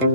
Around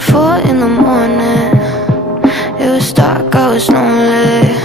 four in the morning It was dark, I was lonely.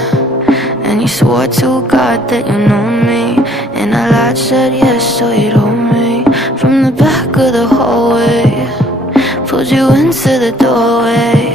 And you swore to God that you knew me. And I lied, said yes, so you told me. From the back of the hallway Pulled you into the doorway.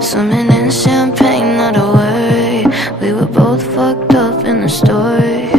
Swimming in champagne, not a worry. We were both fucked the story.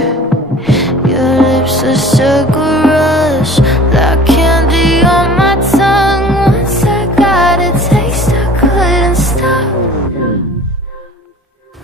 Your lips are sugar rush Like candy on my tongue. Once I got a taste, I couldn't stop.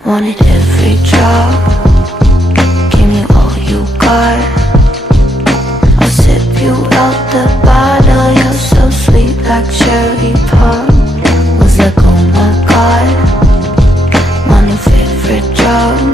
Wanted every drop. Me all you got. I'll sip you out the bottle. You're so sweet like cherry pop. Was like, oh my god. My new favorite drug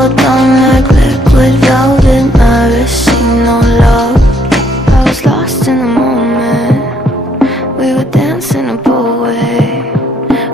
Down like liquid velvet Maraschino love. I was lost in the moment. We were dancing a way.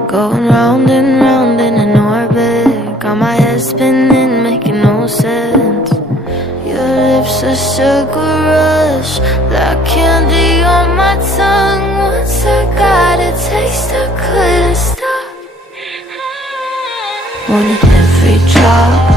Going round and round in an orbit. Got my head spinning, making no sense. Your lips are sugar rush Like candy on my tongue. Once I got a taste, I couldn't stop Wanted every drop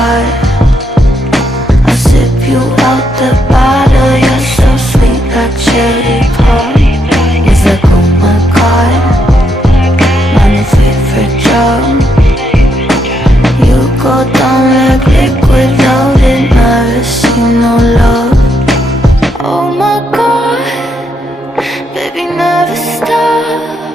you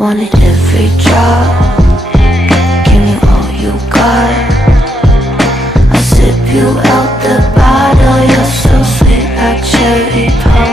Wanted every drop, Give me all you got. I'll sip you out the bottle. You're so sweet like cherry pie.